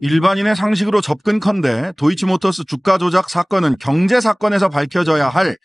일반인의 상식으로 접근컨대 도이치모터스 주가 조작 사건은 경제 사건에서 밝혀져야 할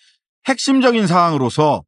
핵심적인 사항으로서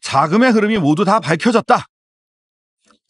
자금의 흐름이 모두 다 밝혀졌다.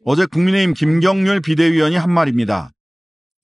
어제 국민의힘 김경률 비대위원이 한 말입니다.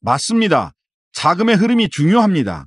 맞습니다. 자금의 흐름이 중요합니다.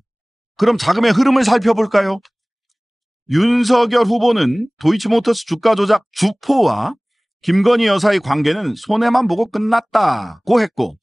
그럼 자금의 흐름을 살펴볼까요? 윤석열 후보는 도이치모터스 주가 조작 주포와 김건희 여사의 관계는 손해만 보고 끝났다고 했고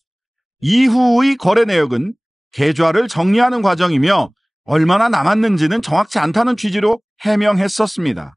이후의 거래 내역은 계좌를 정리하는 과정이며 얼마나 남았는지는 정확치 않다는 취지로 해명했었습니다.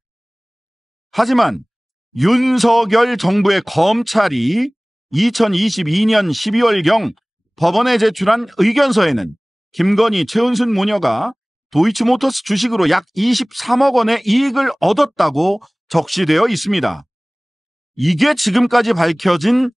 하지만 윤석열 정부의 검찰이 2022년 12월경 법원에 제출한 의견서에는 김건희, 최은순 모녀가 도이치모터스 주식으로 약 23억 원의 이익을 얻었다고 적시되어 있습니다. 이게 지금까지 밝혀진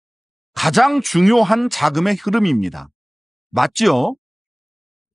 가장 중요한 자금의 흐름입니다. 맞지요?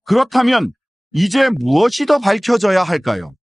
그렇다면 이제 무엇이 더 밝혀져야 할까요?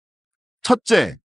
첫째,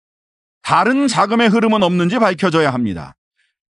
다른 자금의 흐름은 없는지 밝혀져야 합니다.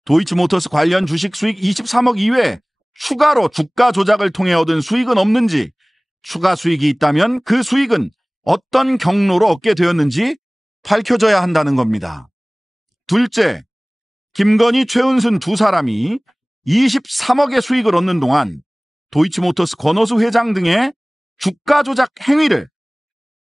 도이치모터스 관련 주식 수익 23억 이외에 추가로 주가 조작을 통해 얻은 수익은 없는지, 추가 수익이 있다면 그 수익은 어떤 경로로 얻게 되었는지 밝혀져야 한다는 겁니다. 둘째, 김건희, 최은순 두 사람이 23억의 수익을 얻는 동안 도이치모터스 권호수 회장 등의 주가 조작 행위를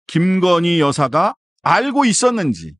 김건희 여사가 알고 있었는지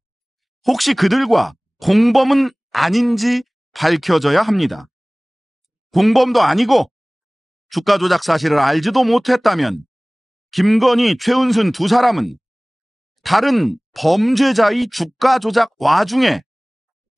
혹시 그들과 공범은 아닌지 밝혀져야 합니다. 공범도 아니고 주가 조작 사실을 알지도 못했다면 김건희, 최은순 두 사람은 다른 범죄자의 주가 조작 와중에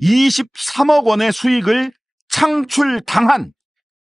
23억 원의 수익을 창출당한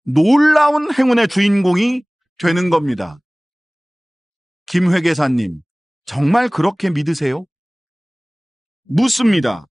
놀라운 행운의 주인공이 되는 겁니다. 김 회계사님, 정말 그렇게 믿으세요? 묻습니다.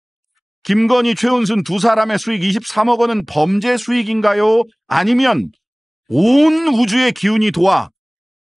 김건희, 최은순 두 사람의 수익 23억 원은 범죄 수익인가요? 아니면 온 우주의 기운이 도와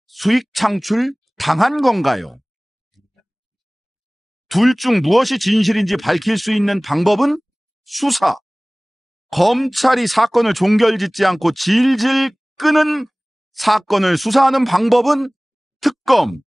수익 창출 당한 건가요? 둘 중 무엇이 진실인지 밝힐 수 있는 방법은 수사. 검찰이 사건을 종결짓지 않고 질질 끄는 사건을 수사하는 방법은 특검.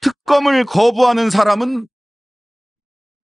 특검을 거부하는 사람은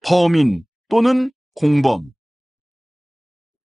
범인 또는 공범.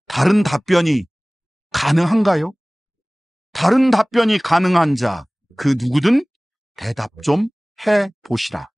다른 답변이 가능한가요? 다른 답변이 가능한 자, 그 누구든 대답 좀 해 보시라.